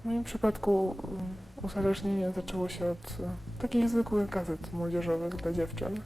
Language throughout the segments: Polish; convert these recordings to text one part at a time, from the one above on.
W moim przypadku mm, uzależnienie zaczęło się od e, takich zwykłych gazet młodzieżowych dla dziewczyn.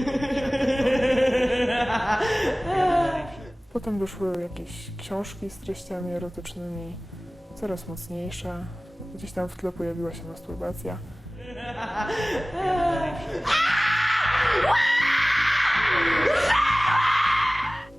Potem doszły jakieś książki z treściami erotycznymi, coraz mocniejsze. Gdzieś tam w tle pojawiła się masturbacja.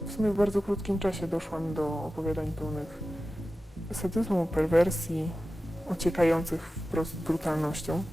W sumie w bardzo krótkim czasie doszłam do opowiadań pełnych sadyzmu, perwersji, ociekających wprost brutalnością.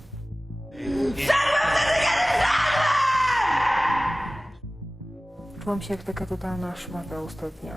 Czułam się jak taka totalna szmata ostatnia.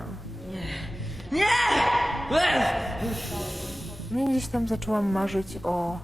No i gdzieś tam zaczęłam marzyć o,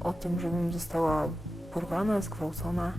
o tym, żebym została porwana, zgwałcona.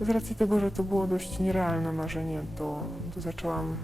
Z racji tego, że to było dość nierealne marzenie, to, to zaczęłam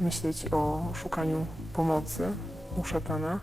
myśleć o szukaniu pomocy u szatana.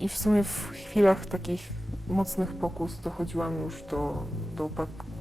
I w sumie w chwilach takich mocnych pokus dochodziłam już do, do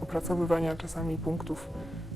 opracowywania czasami punktów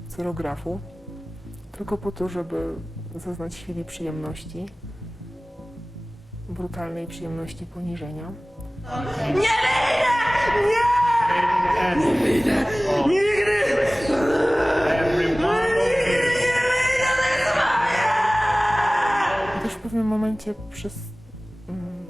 cyrografu, tylko po to, żeby zaznać chwili przyjemności, brutalnej przyjemności poniżenia. I pewnym momencie przez, mm,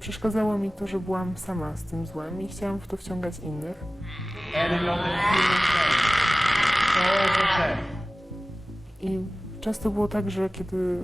przeszkadzało mi to, że byłam sama z tym złem i chciałam w to wciągać innych. I często było tak, że kiedy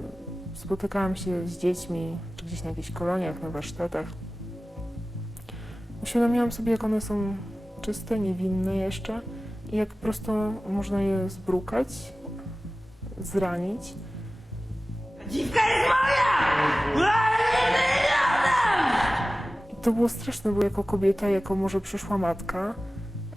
spotykałam się z dziećmi, czy gdzieś na jakichś koloniach, na warsztatach, uświadomiłam sobie, jak one są czyste, niewinne jeszcze i jak prosto można je zbrukać, zranić. Dziwka jest to było straszne, bo jako kobieta, jako może przyszła matka,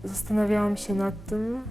zastanawiałam się nad tym,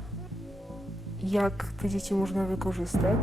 jak te dzieci można wykorzystać.